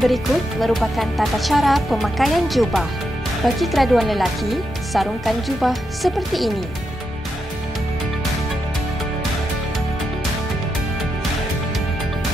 Berikut merupakan tata cara pemakaian jubah. Bagi graduan lelaki, sarungkan jubah seperti ini.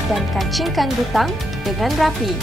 Dan kancingkan butang dengan rapi.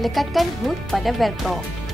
Lekatkan hood pada velcro.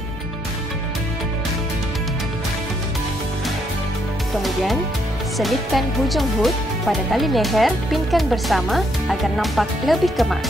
Kemudian, selitkan hujung hood pada tali leher, pinkan bersama agar nampak lebih kemas.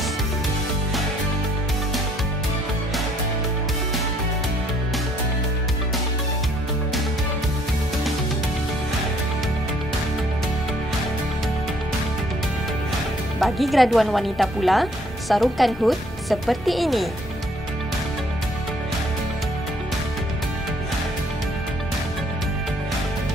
Bagi graduan wanita pula, sarungkan hood seperti ini.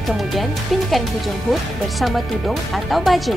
Kemudian, pinkan hujung hood bersama tudung atau baju.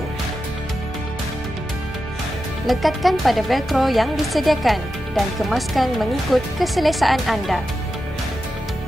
Lekatkan pada velcro yang disediakan dan kemaskan mengikut keselesaan anda.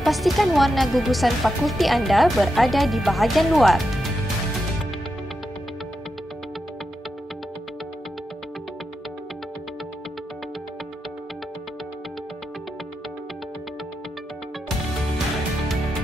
Pastikan warna gugusan fakulti anda berada di bahagian luar.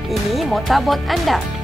Ini motabot anda.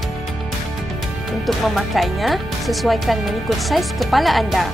Untuk memakainya, sesuaikan mengikut saiz kepala anda.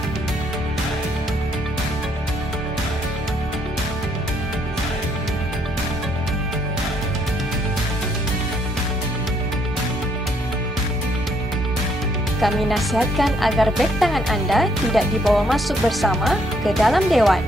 Kami nasihatkan agar beg tangan anda tidak dibawa masuk bersama ke dalam dewan.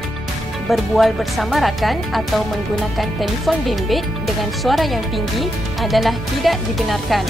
Berbual bersama rakan atau menggunakan telefon bimbit dengan suara yang tinggi adalah tidak dibenarkan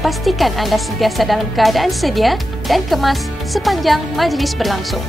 pastikan anda sentiasa dalam keadaan sedia dan kemas sepanjang majlis berlangsung.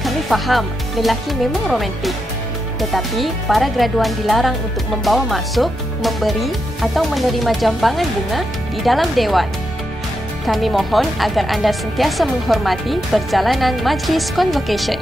Kami faham lelaki memang romantik. Tetapi, para graduan dilarang untuk membawa masuk, memberi atau menerima jambangan bunga di dalam dewan. Kami mohon agar anda sentiasa menghormati perjalanan majlis convocation.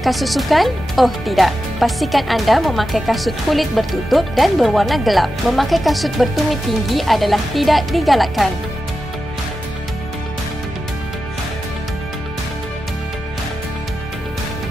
Kasut sukan? Oh tidak. Pastikan anda memakai kasut kulit bertutup dan berwarna gelap. Memakai kasut bertumit tinggi adalah tidak digalakkan.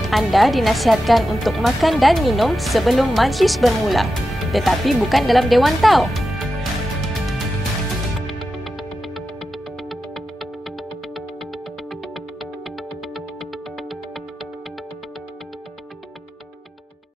Anda dinasihatkan untuk makan dan minum sebelum majlis bermula. Tetapi bukan dalam dewan tau.